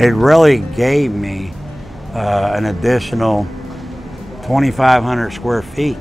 it really gave me uh, an additional 2,500 square feet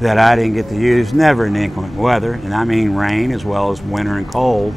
that I didn't get to use, never in inclement weather, and I mean rain as well as winter and cold,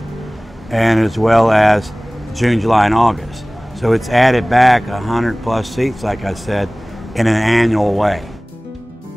and as well as June, July, and August. So it's added back 100 plus seats, like I said, in an annual way.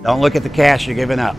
Don't look at the cash you're giving up.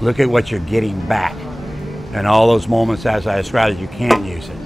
Look at what you're getting back. And all those moments, as I described, you can't use it.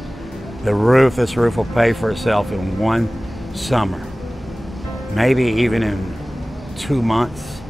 The roof, this roof will pay for itself in one summer, maybe even in two months,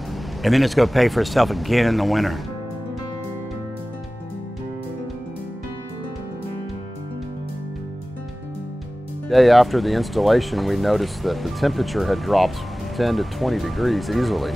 and then it's going to pay for itself again in the winter. Day after the installation, we noticed that the temperature had dropped 10 to 20 degrees easily.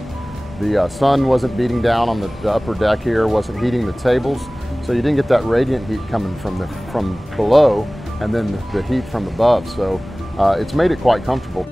The uh, sun wasn't beating down on the, the, upper deck here, wasn't heating the tables, so you didn't get that radiant heat coming from, the, from below and then the, heat from above. So uh, it's made it quite comfortable.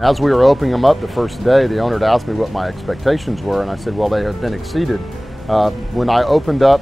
As we were opening them up the first day, the owner had asked me what my expectations were, and I said, well, they have been exceeded. Uh, when I opened up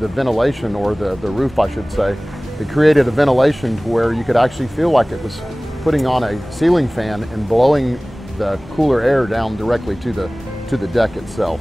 the ventilation, or the, the roof, I should say, it created a ventilation to where you could actually feel like it was putting on a ceiling fan and blowing the cooler air down directly to the, to the deck itself.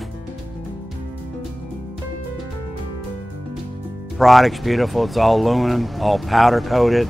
Product's beautiful, it's all aluminum, all powder coated.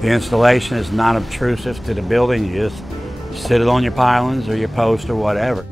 The installation is not obtrusive to the building, you just sit it on your pilings or your post or whatever.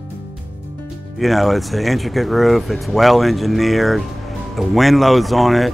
You know, it's an intricate roof, it's well engineered, the wind loads on it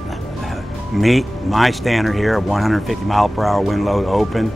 meet my standard here of 150 mile per hour wind load open.